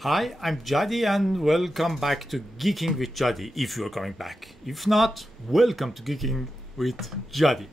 Hi, I'm Jadi and welcome back to Geeking with Jadi if you're coming back. If not, welcome to Geeking with Jadi.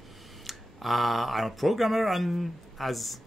Uh, I'm a programmer and as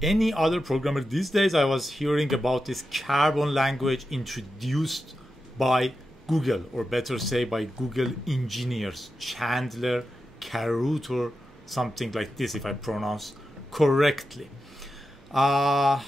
any other programmer these days, I was hearing about this Carbon language introduced by Google, or better say by Google engineers, Chandler, Carruth, something like this if I pronounce correctly. Uh,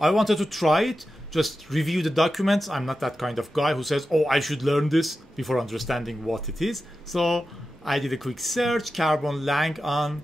I wanted to try it just review the documents. I'm not that kind of guy who says, oh, I should learn this before understanding what it is. So I did a quick search, Carbon Lang on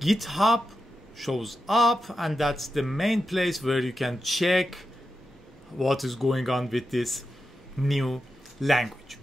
GitHub shows up, and that's the main place where you can check what is going on with this new language.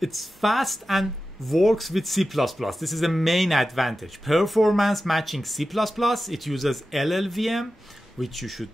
It's fast and works with C++. This is the main advantage. Performance matching C++. It uses LLVM, which you should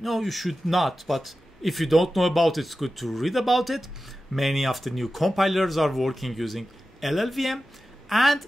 no, you should not. But if you don't know about it, it's good to read about it. Many of the new compilers are working using LLVM. And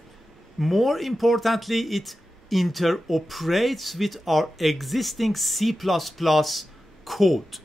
more importantly, it interoperates with our existing C++ code.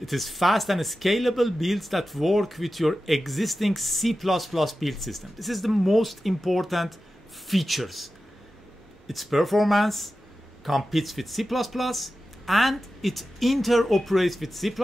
It is fast and scalable builds that work with your existing C++ build system. This is the most important features. Its performance competes with C++, and it interoperates with C++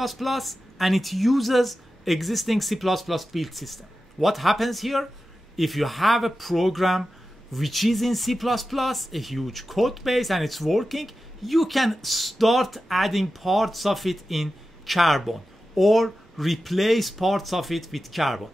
and it uses existing C++ build system. What happens here? If you have a program which is in C++, a huge code base and it's working, you can start adding parts of it in Carbon or replace parts of it with Carbon.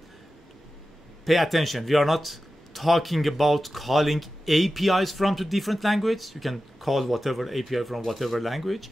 Pay attention, we are not talking about calling APIs from two different languages. You can call whatever API from whatever language.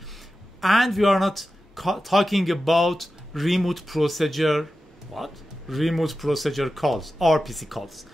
And we are not talking about remote procedure, what? Remote procedure calls, RPC calls.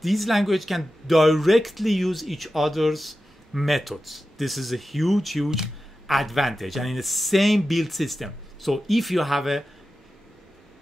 These languages can directly use each other's methods. This is a huge, huge advantage and in the same build system. So if you have a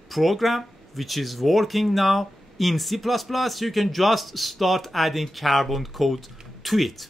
program which is working now in C++, you can just start adding carbon code to it.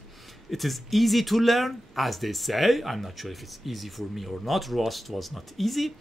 It is easy to learn, as they say. I'm not sure if it's easy for me or not. Rust was not easy.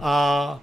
Uh,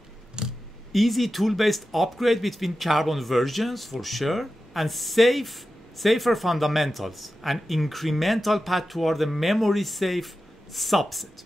easy tool-based upgrade between carbon versions for sure, and safe, safer fundamentals, an incremental path toward a memory-safe subset.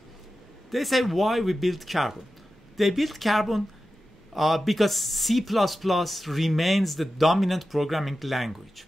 They say why we built carbon. They built carbon uh, because C++ remains the dominant programming language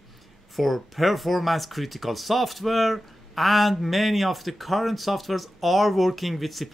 for performance critical software and many of the current softwares are working with C++.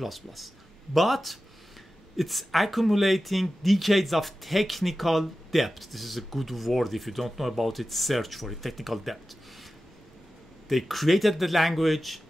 But it's accumulating decades of technical depth. This is a good word. If you don't know about it, search for it, technical depth. They created the language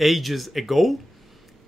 ages ago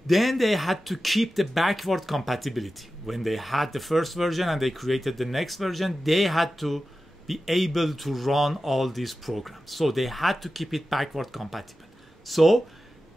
then they had to keep the backward compatibility. When they had the first version and they created the next version, they had to be able to run all these programs. So they had to keep it backward compatible. So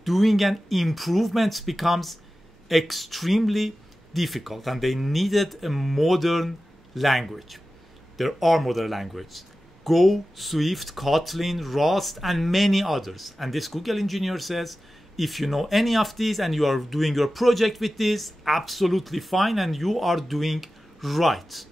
doing an improvements becomes extremely difficult and they needed a modern language. There are modern languages. Go, Swift, Kotlin, Rust, and many others. And this Google engineer says if you know any of these and you are doing your project with this, absolutely fine and you are doing right.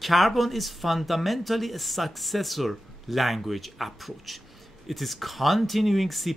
Carbon is fundamentally a successor language approach. It is continuing C++.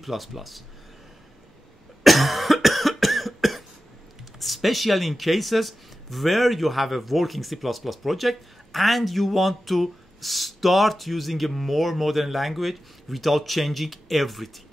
Especially in cases where you have a working C++ project and you want to start using a more modern language without changing everything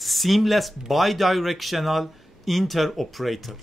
seamless bidirectional interoperator.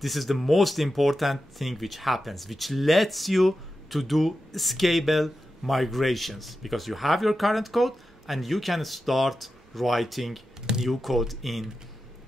This is the most important thing which happens, which lets you to do scalable migrations because you have your current code and you can start writing new code in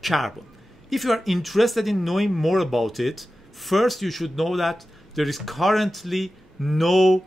Carbon. If you are interested in knowing more about it, first you should know that there is currently no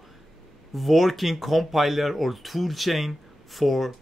working compiler or toolchain for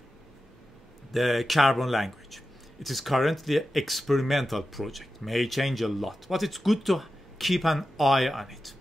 the Carbon language. It is currently an experimental project, may change a lot, but it's good to keep an eye on it.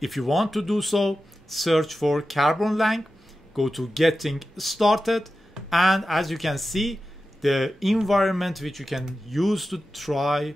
If you want to do so, search for Carbon Lang, go to Getting Started, and as you can see, the environment which you can use to try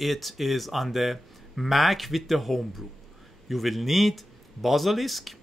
it is on the Mac with the homebrew. You will need Bazelisk,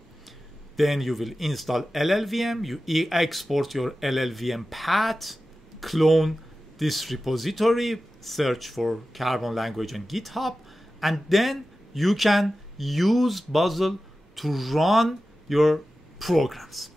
then you will install LLVM, you export your LLVM path, clone this repository, search for Carbon language on GitHub, and then you can use Bazel to run your programs.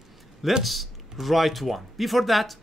Let's write one. Before that,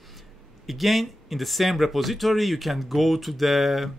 again, in the same repository, you can go to the,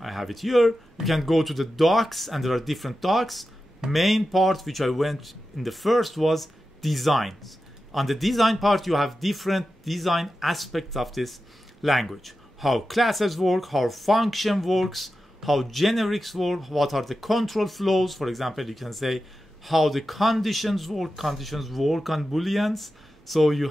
I have it here, you can go to the docs and there are different docs. Main part which I went in the first was designs. On the design part, you have different design aspects of this language. How classes work, how function works, how generics work, what are the control flows. For example, you can say how the conditions work. Conditions work on booleans. So you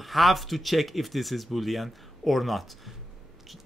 have to check if this is boolean or not.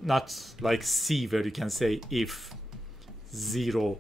Not like C where you can say if zero,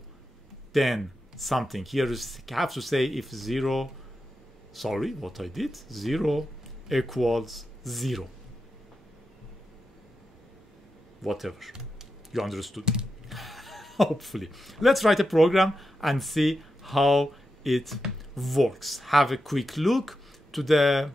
then something. Here you have to say if zero, sorry, what I did, zero equals zero. Whatever. You understood. Hopefully. Let's write a program and see how it works. Have a quick look to the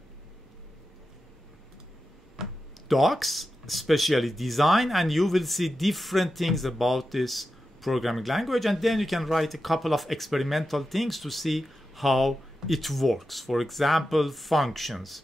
docs, especially design, and you will see different things about this programming language. And then you can write a couple of experimental things to see how it works. For example, functions.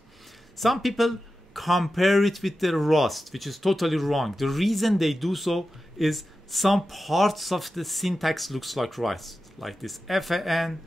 Some people compare it with the Rust, which is totally wrong. The reason they do so is some parts of the syntax looks like Rust, like this fan,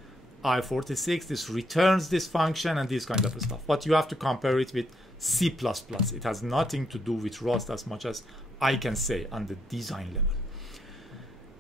I46, this returns this function and this kind of stuff. But you have to compare it with C++. It has nothing to do with Rust as much as I can say on the design level.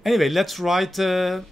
Anyway, let's write a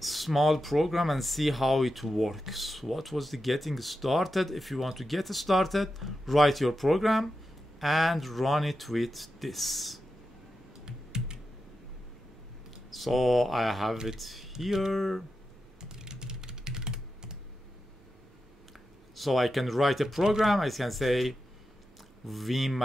small program and see how it works. What was the getting started? If you want to get started, write your program and run it with this. So I have it here. So I can write a program. I can say Vim,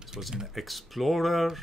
this was an Explorer,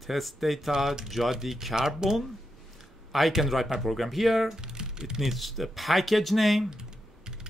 test data, Jadi Carbon. I can write my program here. It needs the package name,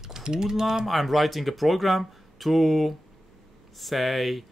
Coolnum. I'm writing a program to say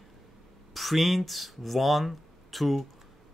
print 1 to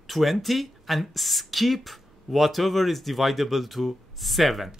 20 and skip whatever is divisible to 7.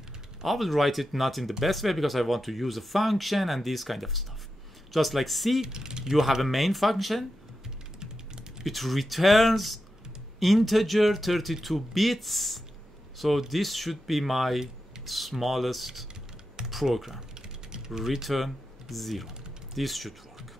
I will write it not in the best way because I want to use a function and this kind of stuff. Just like C, you have a main function. It returns integer 32 bits. So this should be my smallest program. Return 0. This should work.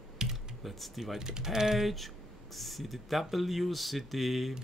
Let's divide the page. See the W, see the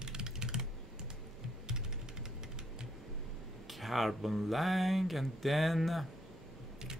carbon lang and then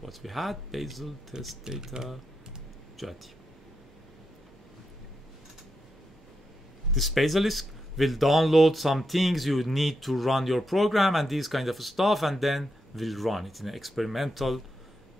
what we had bazel test data Jadi. This bazelisk will download some things you need to run your program and these kind of stuff and then will run it in an experimental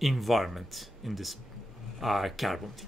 environment in this uh, carbon thing.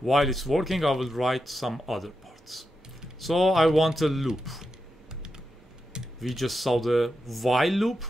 While it's working, I will write some other parts. So I want a loop we just saw the while loop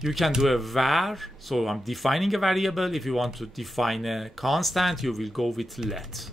you can do a var so i'm defining a variable if you want to define a constant you will go with let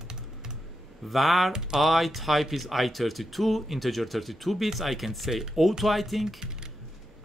var i type is i32 integer 32 bits i can say auto i think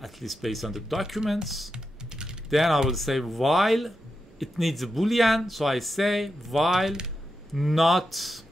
at least based on the documents then i will say while it needs a boolean so i say while not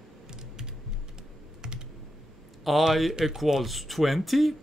i equals 20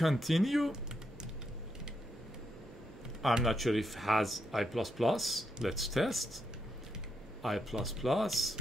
continue. I'm not sure if has I++. Let's test. I++. Plus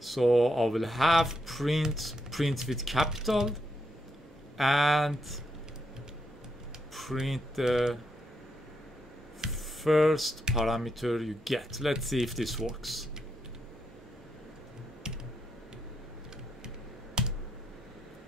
So I will have print, print with capital and print the first parameter you get. Let's see if this works.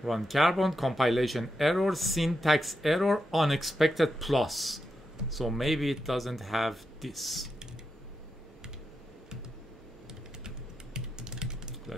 Run carbon, compilation error, syntax error, unexpected plus. So maybe it doesn't have this.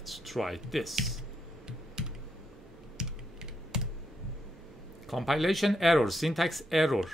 Let's try this. Compilation error, syntax error,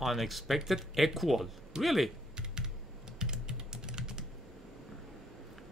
unexpected equal. Really?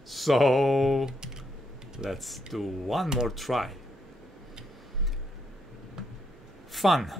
So let's do one more try. Fun.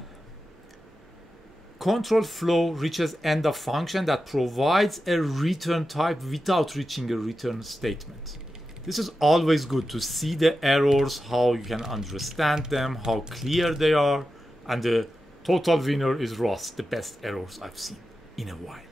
Control flow reaches end of function that provides a return type without reaching a return statement. This is always good to see the errors, how you can understand them, how clear they are, and the total winner is Rust, the best errors I've seen in a while.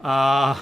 Uh,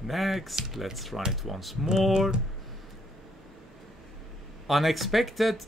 next, let's run it once more. Unexpected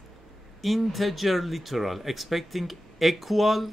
integer literal, expecting equal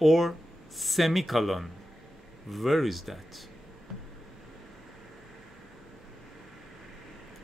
or semicolon. Where is that?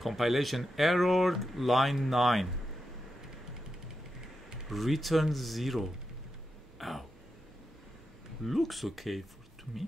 Compilation error, line 9. Return 0. Oh. Looks okay for, to me.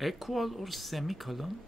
Equal or semicolon?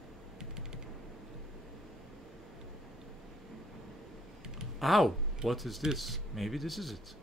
Ow! What is this? Maybe this is it.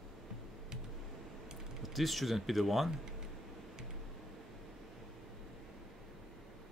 This shouldn't be the one.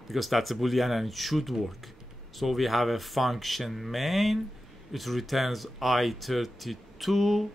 Because that's a boolean and it should work. So we have a function main. It returns i32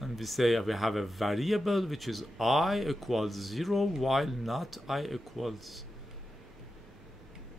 and we say we have a variable which is i equals 0 while not i equals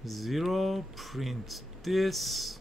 0 print this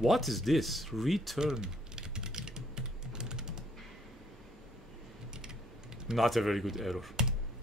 what is this? Return. Not a very good error.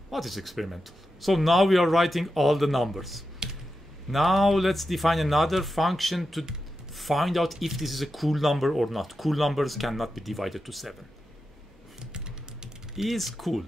What is experimental? So now we are writing all the numbers. Now let's define another function to find out if this is a cool number or not. Cool numbers cannot be divided to 7. Is cool.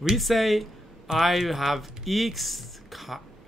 We say I have x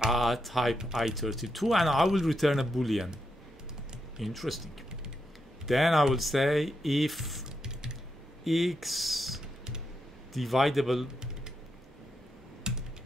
uh, type i32 and I will return a boolean. Interesting. Then I will say if x dividable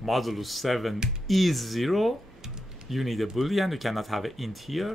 modulus 7 is 0, you need a boolean. You cannot have an int here.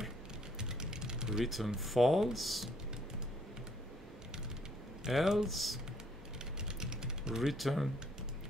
Return false. Else return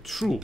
true.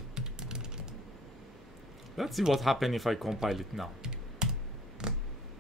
Let's see what happens if I compile it now.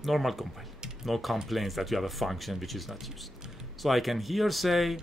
Normal compile no complaints that you have a function which is not used. So I can here say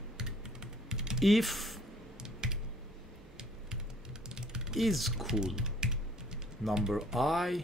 if is cool. Number i.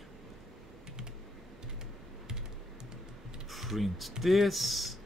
Print this.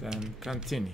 Then continue.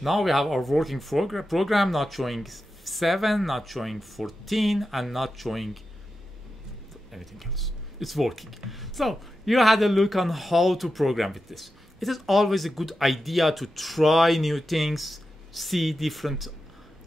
Now we have our working program not showing 7 not showing 14 and not showing anything else. It's working. So you had a look on how to program with this. It is always a good idea to try new things, see different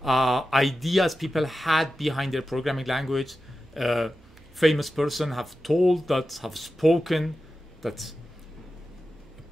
uh, ideas people had behind their programming language. Uh, famous person have told that, have spoken that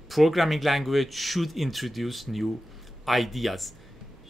programming language should introduce new ideas.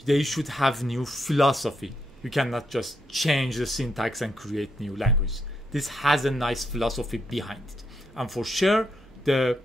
They should have new philosophy. You cannot just change the syntax and create new language this has a nice philosophy behind it. And for sure, the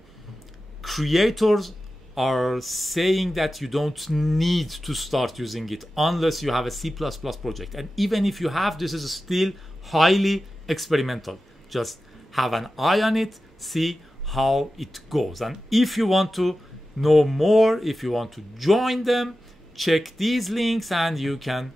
creators are saying that you don't need to start using it unless you have a C++ project. And even if you have, this is still highly experimental. Just have an eye on it, see how it goes. And if you want to know more, if you want to join them, check these links and you can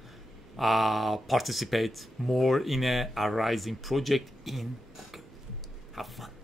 uh, participate more in a, a rising project in Google. Have fun.